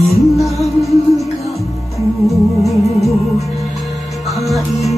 Hain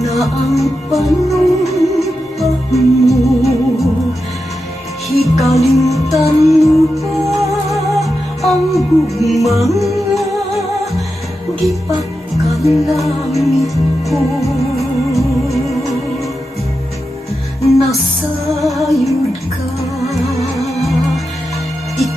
na ang panumpa mo ba ang gugmang Gipagkalangit ko Nasayod ka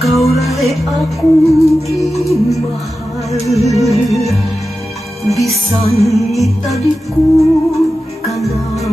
Ikaw ray akong imahal Bisan italikod ka na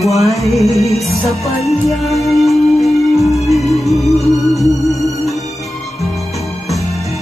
Way sapayan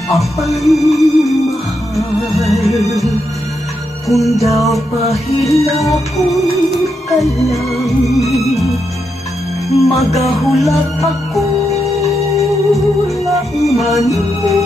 Apan mahal. Kung daw pahilakon ka lang Magahulat ako Lauman mo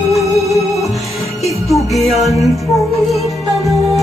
Itugyan kong tanan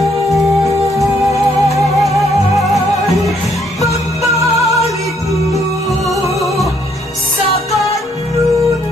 Pagbalik mo Sa kanunay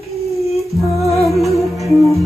Kitang kuko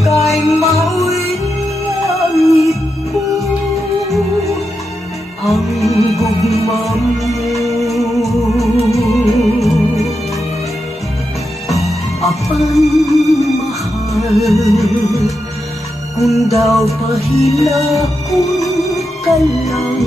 Kay mauwi Apan mahal Kung daw pahila kung ka lang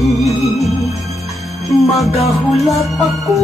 Magahulat ako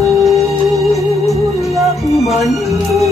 Lauman mo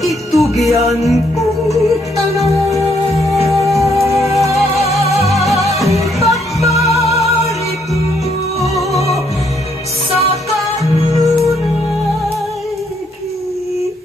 Itugyan tanan